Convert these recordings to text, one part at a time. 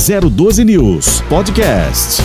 012 News Podcast.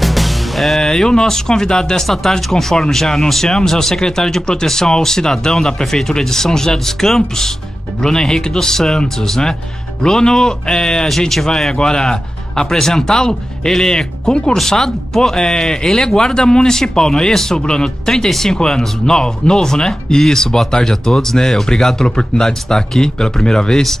É, e o nosso convidado desta tarde, conforme já anunciamos, é o secretário de Proteção ao Cidadão da Prefeitura de São José dos Campos, o Bruno Henrique dos Santos, né? Bruno, é, a gente vai agora apresentá-lo. Ele é concursado, é, ele é guarda municipal, não é isso, Bruno? 35 anos, novo, novo, né? Isso, boa tarde a todos, né? Obrigado pela oportunidade de estar aqui pela primeira vez.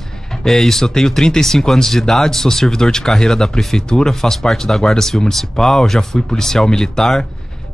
É isso, eu tenho 35 anos de idade, sou servidor de carreira da prefeitura, faço parte da Guarda Civil Municipal, já fui policial militar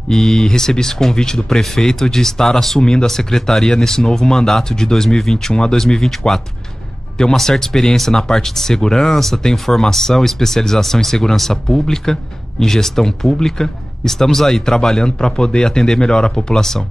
e recebi esse convite do prefeito de estar assumindo a secretaria nesse novo mandato de 2021 a 2024. Tenho uma certa experiência na parte de segurança, tenho formação, especialização em segurança pública, em gestão pública estamos aí trabalhando para poder atender melhor a população.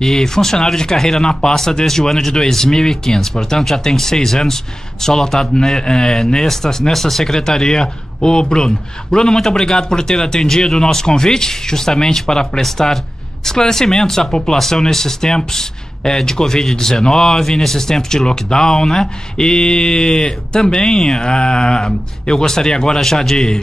E funcionário de carreira na pasta desde o ano de 2015, portanto já tem seis anos só lotado é, nesta, nesta secretaria, o Bruno. Bruno, muito obrigado por ter atendido o nosso convite, justamente para prestar esclarecimentos à população nesses tempos é, de Covid-19, nesses tempos de lockdown, né? E também ah, eu gostaria agora já de,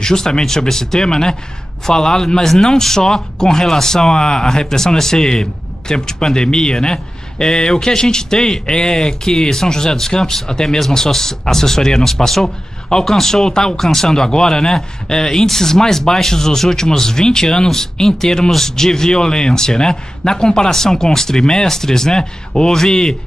justamente sobre esse tema, né? Falar, mas não só com relação à, à repressão nesse tempo de pandemia, né? É, o que a gente tem é que São José dos Campos, até mesmo a sua assessoria nos passou, alcançou, está alcançando agora, né? É, índices mais baixos dos últimos 20 anos em termos de violência, né? Na comparação com os trimestres, né? Houve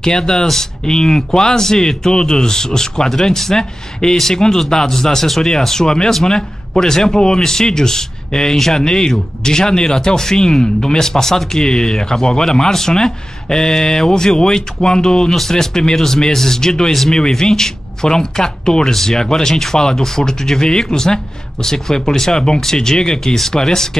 quedas em quase todos os quadrantes, né? E segundo os dados da assessoria sua mesmo, né? Por exemplo, homicídios eh, em janeiro, de janeiro até o fim do mês passado, que acabou agora, março, né? Eh, houve oito, quando nos três primeiros meses de 2020 foram 14. Agora a gente fala do furto de veículos, né? Você que foi policial, é bom que se diga, que esclareça, que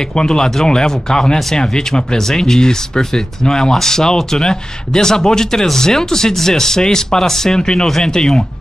é quando o ladrão leva o carro, né? Sem a vítima presente. Isso, perfeito. Não é um assalto, né? Desabou de 316 para 191.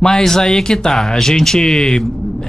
Mas aí que tá, a gente,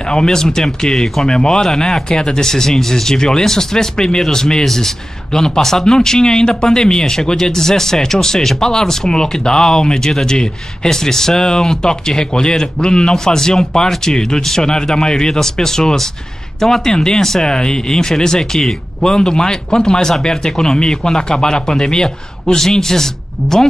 ao mesmo tempo que comemora, né, a queda desses índices de violência, os três primeiros meses do ano passado não tinha ainda pandemia, chegou dia 17, ou seja, palavras como lockdown, medida de restrição, toque de recolher, Bruno, não faziam parte do dicionário da maioria das pessoas. Então a tendência infeliz é que quando mais, quanto mais aberta a economia e quando acabar a pandemia, os índices vão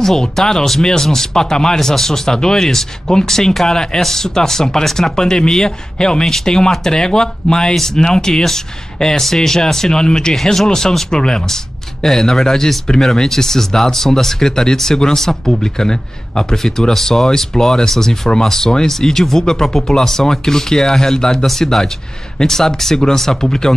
voltar aos mesmos patamares assustadores? Como que você encara essa situação? Parece que na pandemia realmente tem uma trégua, mas não que isso é, seja sinônimo de resolução dos problemas. É, na verdade, primeiramente, esses dados são da Secretaria de Segurança Pública, né? A prefeitura só explora essas informações e divulga para a população aquilo que é a realidade da cidade. A gente sabe que segurança pública é um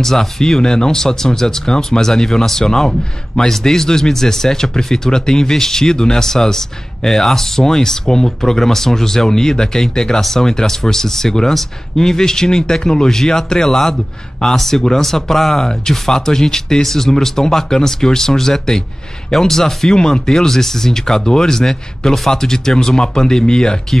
desafio, né? Não só de São José dos Campos, mas a nível nacional. Mas desde 2017 a prefeitura tem investido nessas é, ações como o programa São José Unida, que é a integração entre as forças de segurança, e investindo em tecnologia atrelado à segurança para, de fato, a gente ter esses números tão bacanas que hoje São José tem. É um desafio mantê-los, esses indicadores, né? Pelo fato de termos uma pandemia aqui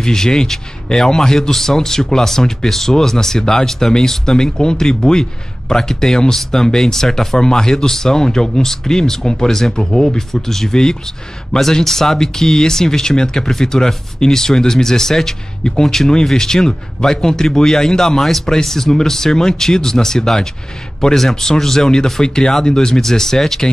vigente, é, há uma redução de circulação de pessoas na cidade, também isso também contribui para que tenhamos também, de certa forma, uma redução de alguns crimes, como por exemplo roubo e furtos de veículos. Mas a gente sabe que esse investimento que a prefeitura iniciou em 2017 e continua investindo vai contribuir ainda mais para esses números ser mantidos na cidade. Por exemplo, São José Unida foi criado em 2017, que é a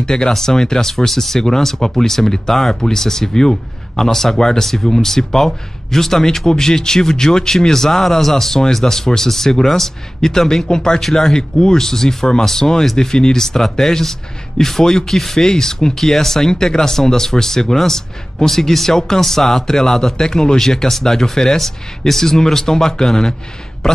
integração entre as forças de segurança com a Polícia Militar, Polícia Civil, a nossa Guarda Civil Municipal, justamente com o objetivo de otimizar as ações das forças de segurança e também compartilhar recursos, informações, definir estratégias, e foi o que fez com que essa integração das forças de segurança conseguisse alcançar, atrelado à tecnologia que a cidade oferece, esses números tão bacana, né? Para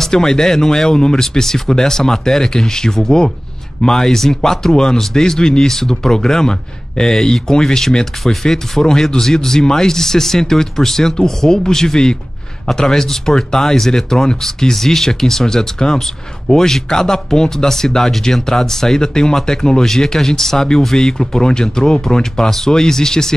se ter uma ideia, não é o número específico dessa matéria que a gente divulgou, mas em quatro anos, desde o início do programa é, e com o investimento que foi feito, foram reduzidos em mais de 68% os roubos de veículo. Através dos portais eletrônicos que existe aqui em São José dos Campos, hoje cada ponto da cidade de entrada e saída tem uma tecnologia que a gente sabe o veículo por onde entrou, por onde passou e existe esse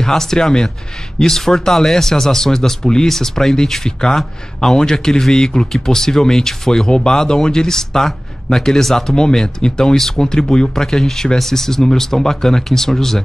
rastreamento. Isso fortalece as ações das polícias para identificar aonde aquele veículo que possivelmente foi roubado, aonde ele está naquele exato momento. Então isso contribuiu para que a gente tivesse esses números tão bacanas aqui em São José.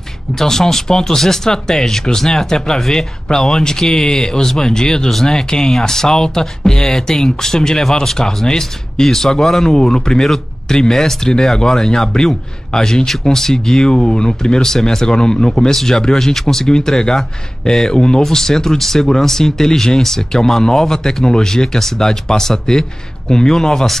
Então são os pontos estratégicos, né? Até para ver para onde que os bandidos, né? Quem assalta é, tem costume de levar os carros, não é isso? Isso. Agora no, no primeiro trimestre, né, agora em abril, a gente conseguiu, no primeiro semestre, agora no, no começo de abril, a gente conseguiu entregar é, um novo centro de segurança e inteligência, que é uma nova tecnologia que a cidade passa a ter, com mil novas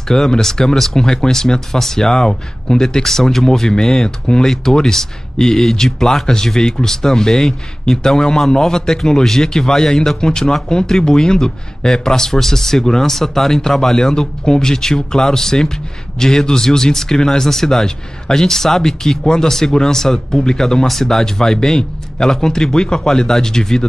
câmeras, câmeras com reconhecimento facial, com detecção de movimento, com leitores e, e de placas de veículos também. Então é uma nova tecnologia que vai ainda continuar contribuindo é, para as forças de segurança estarem trabalhando com o objetivo claro sempre de reduzir os índices criminais na cidade. A gente sabe que quando a segurança pública de uma cidade vai bem, ela contribui com a qualidade de vida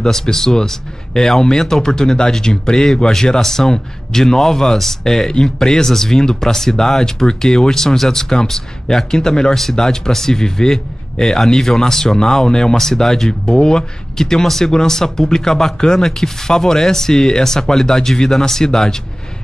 das pessoas, é, aumenta a oportunidade de emprego, a geração de novas é, empresas vindo para a cidade, porque hoje São José dos Campos é a quinta melhor cidade para se viver. É, a nível nacional, né, uma cidade boa que tem uma segurança pública bacana que favorece essa qualidade de vida na cidade.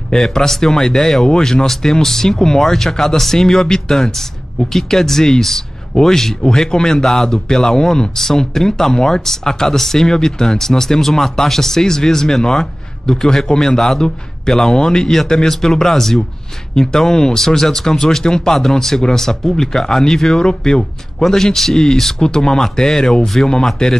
É, para se ter uma ideia, hoje nós temos cinco mortes a cada 100 mil habitantes. O que quer dizer isso? Hoje, o recomendado pela ONU são 30 mortes a cada 100 mil habitantes. Nós temos uma taxa seis vezes menor do que o recomendado pela ONU e até mesmo pelo Brasil. Então, São José dos Campos hoje tem um padrão de segurança pública a nível europeu. Quando a gente escuta uma matéria ou vê uma matéria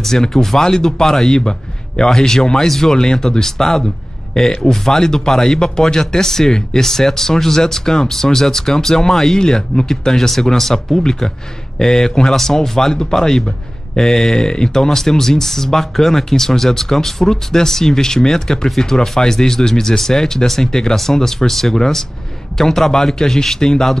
dizendo que o Vale do Paraíba é a região mais violenta do estado, é, o Vale do Paraíba pode até ser, exceto São José dos Campos. São José dos Campos é uma ilha no que tange a segurança pública é, com relação ao Vale do Paraíba. É, então nós temos índices bacanas aqui em São José dos Campos, fruto desse investimento que a prefeitura faz desde 2017, dessa integração das forças de segurança que é um trabalho que a gente tem dado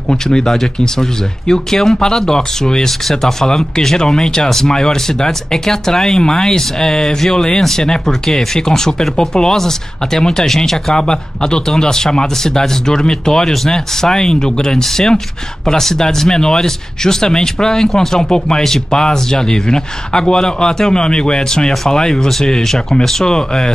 continuidade aqui em São José. E o que é um paradoxo isso que você está falando, porque geralmente as maiores cidades é que atraem mais é, violência, né? Porque ficam superpopulosas, até muita gente acaba adotando as chamadas cidades dormitórios, né? Saem do grande centro para cidades menores, justamente para encontrar um pouco mais de paz, de alívio, né? Agora, até o meu amigo Edson ia falar, e você já começou, é,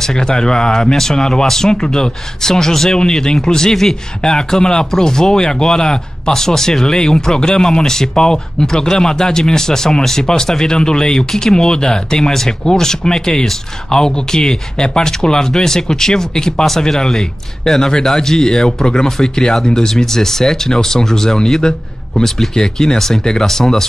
secretário, a mencionar o assunto do São José Unida. Inclusive, a Câmara aprovou e agora passou a ser lei, um programa municipal, um programa da administração municipal está virando lei. O que que muda? Tem mais recurso? Como é que é isso? Algo que é particular do executivo e que passa a virar lei. É, na verdade, é, o programa foi criado em 2017, né, o São José Unida, como expliquei aqui, né, essa integração das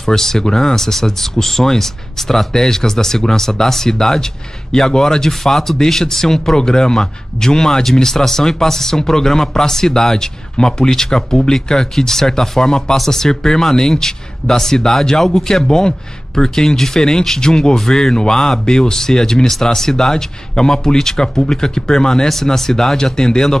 forças de segurança, essas discussões estratégicas da segurança da cidade, e agora de fato deixa de ser um programa de uma administração e passa a ser um programa para a cidade, uma política pública que de certa forma passa a ser permanente da cidade, algo que é bom, porque indiferente de um governo A, B ou C administrar a cidade, é uma política pública que permanece na cidade atendendo a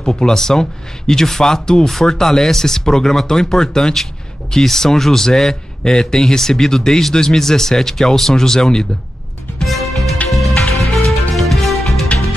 população e de fato fortalece esse programa tão importante que São José é, tem recebido desde 2017, que é o São José Unida.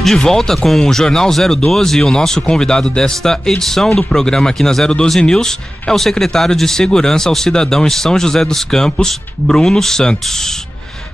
De volta com o Jornal 012 e o nosso convidado desta edição do programa aqui na 012 News é o secretário de Segurança ao Cidadão em São José dos Campos, Bruno Santos.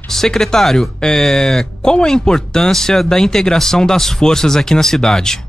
Secretário, é, qual a importância da integração das forças aqui na cidade?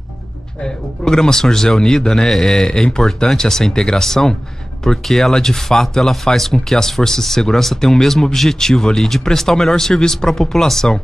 É, o programa São José Unida, né, é, é importante essa integração porque ela de fato ela faz com que as forças de segurança tenham o mesmo objetivo ali de prestar o melhor serviço para a população.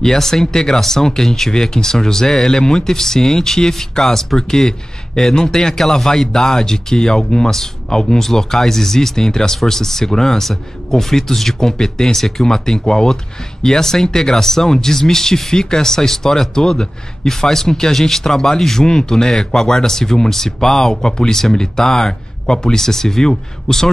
E essa integração que a gente vê aqui em São José, ela é muito eficiente e eficaz, porque é, não tem aquela vaidade que algumas, alguns locais existem entre as forças de segurança, conflitos de competência que uma tem com a outra. E essa integração desmistifica essa história toda e faz com que a gente trabalhe junto, né, com a Guarda Civil Municipal, com a Polícia Militar, com a Polícia Civil. O São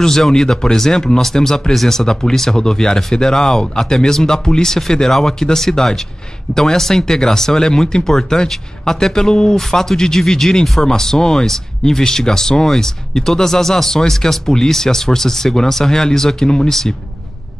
José Unida, por exemplo, nós temos a presença da Polícia Rodoviária Federal, até mesmo da Polícia Federal aqui da cidade. Então essa integração é muito importante, até pelo fato de dividir informações, investigações e todas as ações que as polícias e as forças de segurança realizam aqui no município.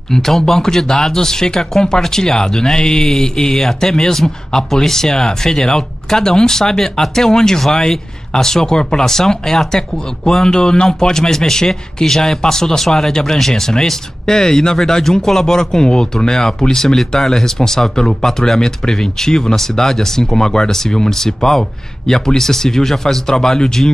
Então o banco de dados fica compartilhado, né? E, e, até mesmo a Polícia Federal, cada um sabe até onde vai a sua corporação é até quando não pode mais mexer, que já é, passou da sua área de abrangência, não é isso? É, e na verdade um colabora com o outro, né? A Polícia Militar é responsável pelo patrulhamento preventivo na cidade, assim como a Guarda Civil Municipal, e a Polícia Civil já faz o trabalho de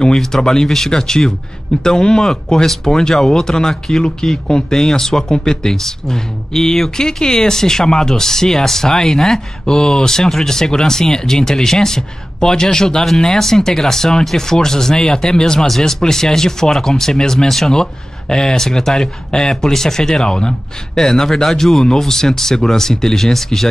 um trabalho investigativo. Então uma corresponde à outra naquilo que contém a sua competência. Uhum. E o que que esse chamado CSI, né? O Centro de Segurança de Inteligência pode ajudar nessa integração entre forças, né? E até mesmo, às vezes, policiais de fora, como você mesmo mencionou, é, secretário, é, Polícia Federal, né? É, na verdade, o novo Centro de Segurança e Inteligência, que já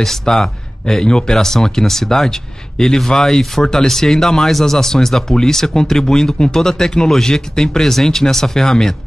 está é, em operação aqui na cidade, ele vai fortalecer ainda mais as ações da polícia, contribuindo com toda a tecnologia que tem presente nessa ferramenta.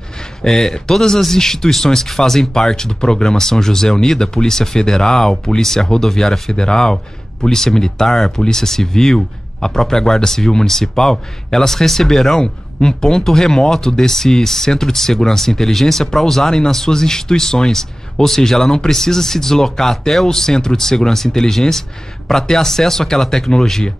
É, todas as instituições que fazem parte do programa São José Unida, Polícia Federal, Polícia Rodoviária Federal, Polícia Militar, Polícia Civil, a própria Guarda Civil Municipal, elas receberão um ponto remoto desse Centro de Segurança e Inteligência para usarem nas suas instituições. Ou seja, ela não precisa se deslocar até o Centro de Segurança e Inteligência para ter acesso àquela tecnologia.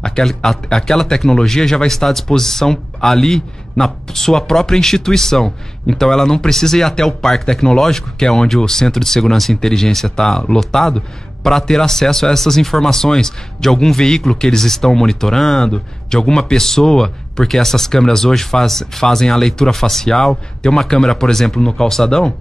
Aquela, a, aquela tecnologia já vai estar à disposição ali na sua própria instituição. Então ela não precisa ir até o Parque Tecnológico, que é onde o Centro de Segurança e Inteligência está lotado, para ter acesso a essas informações de algum veículo que eles estão monitorando, de alguma pessoa, porque essas câmeras hoje faz, fazem a leitura facial. Tem uma câmera, por exemplo, no calçadão,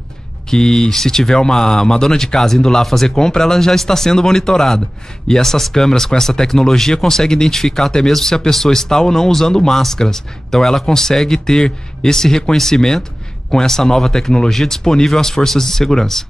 que se tiver uma, uma dona de casa indo lá fazer compra, ela já está sendo monitorada. E essas câmeras com essa tecnologia conseguem identificar até mesmo se a pessoa está ou não usando máscaras. Então ela consegue ter esse reconhecimento com essa nova tecnologia disponível às forças de segurança.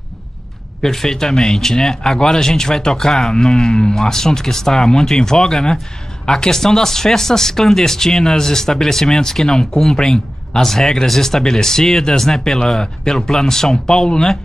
Perfeitamente, né? Agora a gente vai tocar num assunto que está muito em voga, né? A questão das festas clandestinas, estabelecimentos que não cumprem as regras estabelecidas, né? Pela, pelo Plano São Paulo, né?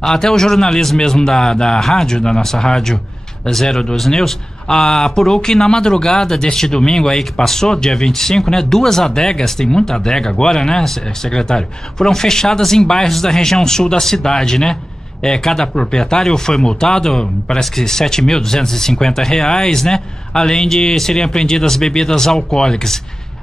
Até o jornalismo mesmo da, da rádio, da nossa rádio 012 News, apurou que na madrugada deste domingo aí que passou, dia 25, né? Duas adegas, tem muita adega agora, né, secretário? Foram fechadas em bairros da região sul da cidade, né? É, cada proprietário foi multado, parece que R$ 7.250, né? Além de serem apreendidas bebidas alcoólicas.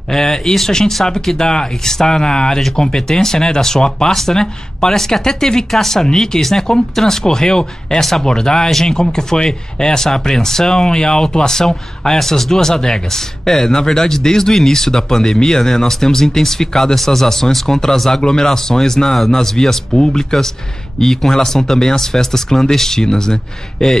É, isso a gente sabe que, dá, que está na área de competência né, da sua pasta, né? Parece que até teve caça-níqueis, né? Como transcorreu essa abordagem, como que foi essa apreensão e a autuação a essas duas adegas? É, na verdade, desde o início da pandemia, né, nós temos intensificado essas ações contra as aglomerações na, nas vias públicas e com relação também às festas clandestinas, né? É,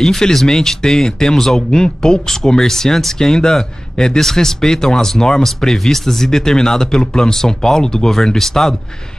infelizmente, tem, temos alguns poucos comerciantes que ainda é, desrespeitam as normas previstas e determinadas pelo Plano São Paulo, do governo do estado,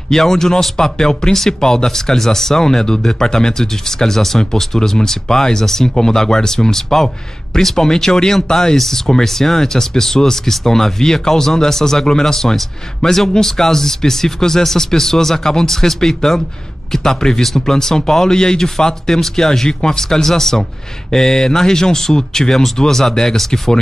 e aonde o nosso papel principal da fiscalização, né, do Departamento de Fiscalização e Posturas Municipais, assim como da Guarda Civil Municipal, principalmente é orientar esses comerciantes, as pessoas que estão na via, causando essas aglomerações. Mas em alguns casos específicos, essas pessoas acabam desrespeitando que está previsto no Plano de São Paulo e aí de fato temos que agir com a fiscalização. É, na região sul tivemos duas adegas que foram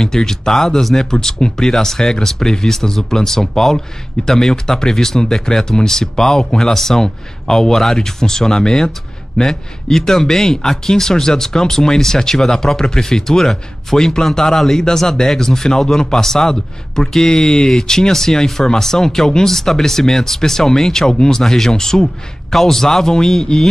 interditadas, né, por descumprir as regras previstas no Plano de São Paulo e também o que está previsto no decreto municipal com relação ao horário de funcionamento né? E também aqui em São José dos Campos, uma iniciativa da própria prefeitura foi implantar a lei das adegas no final do ano passado, porque tinha assim a informação que alguns estabelecimentos, especialmente alguns na região sul, causavam e, e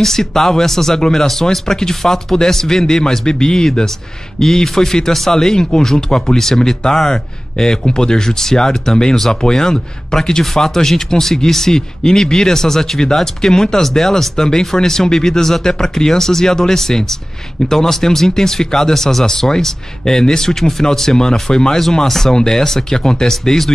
incitavam essas aglomerações para que de fato pudesse vender mais bebidas. E foi feita essa lei em conjunto com a Polícia Militar, é, com o Poder Judiciário também nos apoiando, para que de fato a gente conseguisse inibir essas atividades, porque muitas delas também forneciam bebidas até para crianças e adolescentes. Então nós temos intensificado essas ações. É, nesse último final de semana foi mais uma ação dessa que acontece desde o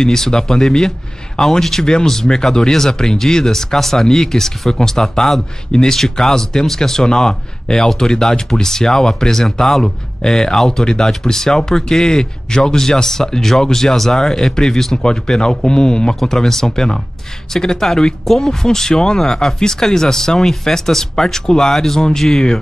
início da pandemia, aonde tivemos mercadorias apreendidas, caça-níqueis que foi constatado e neste caso temos que acionar é, a autoridade policial, apresentá-lo é, à autoridade policial, porque jogos de, jogos de azar é previsto no Código Penal como uma contravenção penal. Secretário, e como funciona a fiscalização em festas particulares onde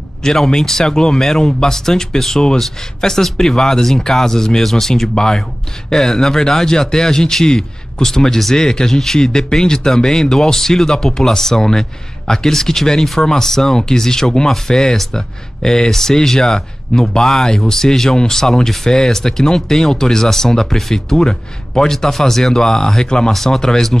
geralmente se aglomeram bastante pessoas, festas privadas em casas mesmo assim de bairro. É, na verdade até a gente costuma dizer que a gente depende também do auxílio da população, né? Aqueles que tiverem informação que existe alguma festa, é, seja no bairro, seja um salão de festa que não tem autorização da prefeitura, pode estar tá fazendo a, a, reclamação através do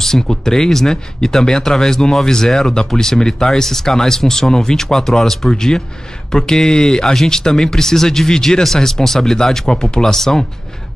53, né? E também através do 90 da Polícia Militar. Esses canais funcionam 24 horas por dia, porque a gente também precisa dividir essa responsabilidade com a população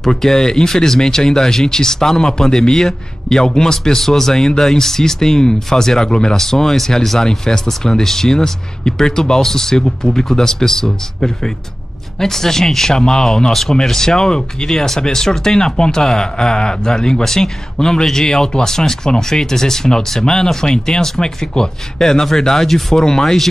porque infelizmente ainda a gente está numa pandemia e algumas pessoas ainda insistem em fazer aglomerações, realizarem festas clandestinas e perturbar o sossego público das pessoas. Perfeito. Antes da gente chamar o nosso comercial, eu queria saber, o senhor tem na ponta a, da língua assim o número de autuações que foram feitas esse final de semana? Foi intenso? Como é que ficou? É, na verdade foram mais de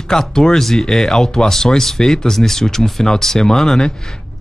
14 é, autuações feitas nesse último final de semana, né?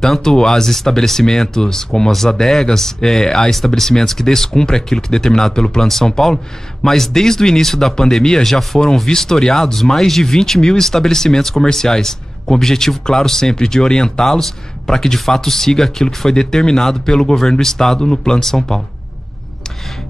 Tanto as estabelecimentos como as adegas, é, há estabelecimentos que descumprem aquilo que é determinado pelo Plano de São Paulo, mas desde o início da pandemia já foram vistoriados mais de 20 mil estabelecimentos comerciais, com o objetivo claro sempre de orientá-los para que de fato siga aquilo que foi determinado pelo governo do estado no Plano de São Paulo.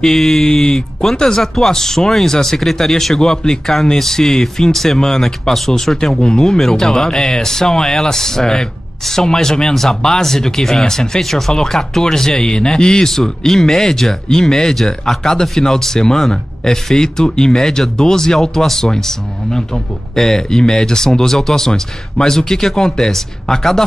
E quantas atuações a secretaria chegou a aplicar nesse fim de semana que passou? O senhor tem algum número? Então, algum dado? É, são elas. É. É, são mais ou menos a base do que vinha é. sendo feito? O senhor falou 14 aí, né? Isso. Em média, em média, a cada final de semana é feito, em média, 12 autuações. Então, aumentou um pouco. É, em média são 12 autuações. Mas o que que acontece? A cada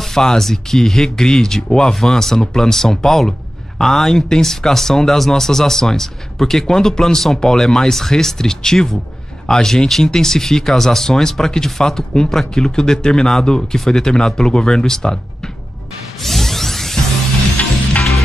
fase que regride ou avança no Plano São Paulo, há intensificação das nossas ações. Porque quando o Plano São Paulo é mais restritivo, a gente intensifica as ações para que de fato cumpra aquilo que o determinado que foi determinado pelo governo do estado.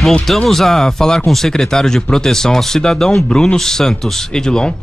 Voltamos a falar com o secretário de Proteção ao Cidadão, Bruno Santos. Edilon.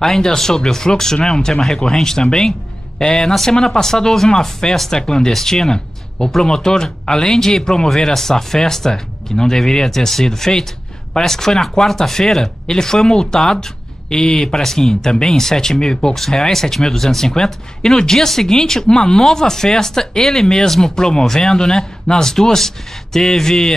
Ainda sobre o fluxo, né? Um tema recorrente também. É, na semana passada houve uma festa clandestina. O promotor, além de promover essa festa, que não deveria ter sido feita, parece que foi na quarta-feira, ele foi multado e parece que também sete mil e poucos reais, sete mil duzentos e cinquenta. E no dia seguinte, uma nova festa, ele mesmo promovendo, né? Nas duas teve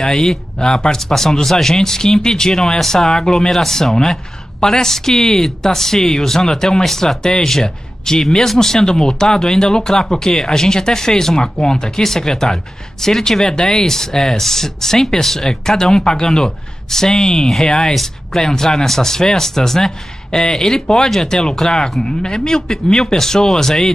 aí a participação dos agentes que impediram essa aglomeração, né? Parece que está se usando até uma estratégia de, mesmo sendo multado, ainda lucrar, porque a gente até fez uma conta aqui, secretário. Se ele tiver 10, é, 100 pessoas, é, cada um pagando 100 reais para entrar nessas festas, né? É, ele pode até lucrar é, mil, mil pessoas aí,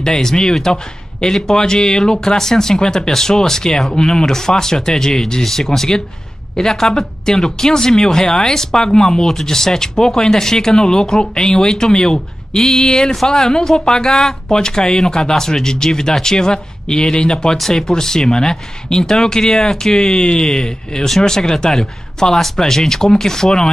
10 mil e tal. Ele pode lucrar 150 pessoas, que é um número fácil até de, de ser conseguido. Ele acaba tendo 15 mil reais, paga uma multa de 7 e pouco, ainda fica no lucro em 8 mil. E ele fala: ah, eu não vou pagar, pode cair no cadastro de dívida ativa e ele ainda pode sair por cima, né? Então eu queria que o senhor secretário falasse pra gente como que foram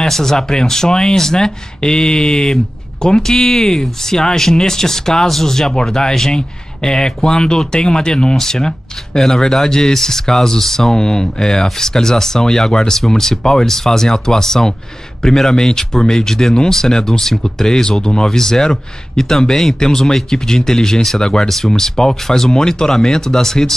essas apreensões, né? E como que se age nestes casos de abordagem é, quando tem uma denúncia, né? É, na verdade, esses casos são é, a fiscalização e a Guarda Civil Municipal, eles fazem a atuação primeiramente por meio de denúncia, né, do 153 ou do 90, e também temos uma equipe de inteligência da Guarda Civil Municipal que faz o monitoramento das redes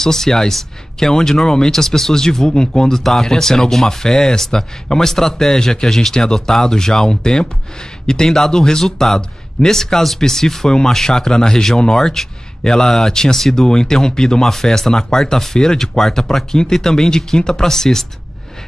sociais, que é onde normalmente as pessoas divulgam quando está acontecendo alguma festa. É uma estratégia que a gente tem adotado já há um tempo e tem dado resultado. Nesse caso específico foi uma chácara na região norte ela tinha sido interrompida uma festa na quarta-feira, de quarta para quinta e também de quinta para sexta.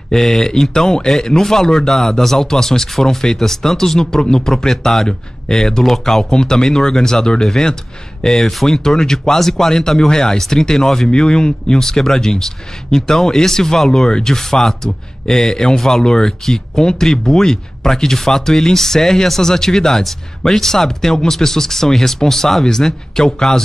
É, então, é, no valor da, das autuações que foram feitas, tanto no, no proprietário é, do local, como também no organizador do evento, é, foi em torno de quase 40 mil reais, 39 mil e, um, e uns quebradinhos. Então, esse valor, de fato, é, é um valor que contribui para que, de fato, ele encerre essas atividades. Mas a gente sabe que tem algumas pessoas que são irresponsáveis, né? Que é o caso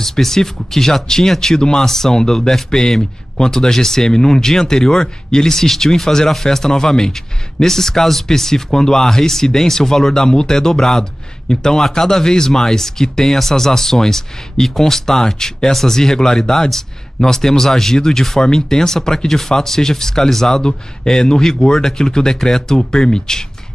específico, que já tinha tido uma ação do, do FPM quanto da GCM num dia anterior e ele insistiu em fazer a festa novamente. Nesses casos específicos, quando há reincidência, o valor da multa é dobrado. Então, a cada vez mais que tem essas ações e constate essas irregularidades, nós temos agido de forma intensa para que de fato seja fiscalizado é, no rigor daquilo que o decreto permite.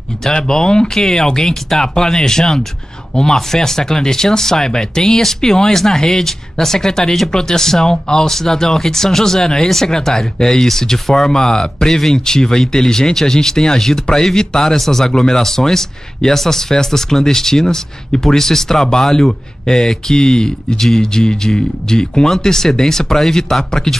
Então é bom que alguém que está planejando uma festa clandestina saiba, tem espiões na rede da Secretaria de Proteção ao Cidadão aqui de São José, não é isso, secretário? É isso, de forma preventiva e inteligente, a gente tem agido para evitar essas aglomerações e essas festas clandestinas e por isso esse trabalho é, que de, de, de, de com antecedência para evitar para que de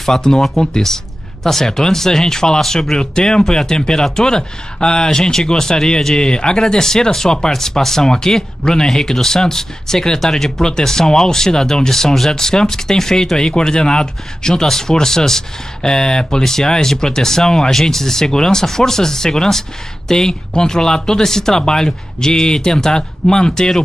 fato não aconteça. Tá certo. Antes da gente falar sobre o tempo e a temperatura, a gente gostaria de agradecer a sua participação aqui, Bruno Henrique dos Santos, secretário de Proteção ao Cidadão de São José dos Campos, que tem feito aí, coordenado junto às forças eh, policiais de proteção, agentes de segurança, forças de segurança, tem controlado todo esse trabalho de tentar manter o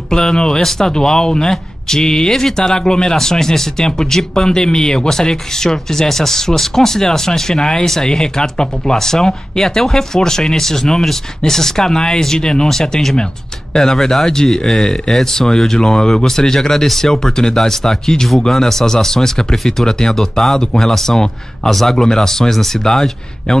plano estadual, né? De evitar aglomerações nesse tempo de pandemia. Eu gostaria que o senhor fizesse as suas considerações finais, aí recado para a população e até o reforço aí nesses números, nesses canais de denúncia e atendimento. É, na verdade, é, Edson e Odilon, eu gostaria de agradecer a oportunidade de estar aqui divulgando essas ações que a prefeitura tem adotado com relação às aglomerações na cidade. É um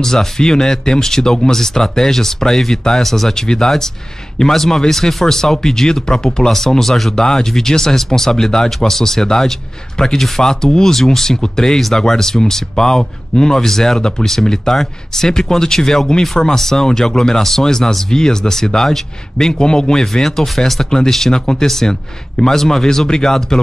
desafio, né? Temos tido algumas estratégias para evitar essas atividades e mais uma vez reforçar o pedido para a população nos ajudar, dividir essa responsabilidade com a sociedade, para que de fato use o 153 da Guarda Civil Municipal, 190 da Polícia Militar, sempre quando tiver alguma informação de aglomerações nas vias da cidade, bem como algum evento ou festa clandestina acontecendo. E mais uma vez, obrigado pela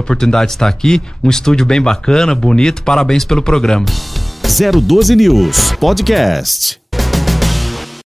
oportunidade de estar aqui. Um estúdio bem bacana, bonito. Parabéns pelo programa. 012 News Podcast.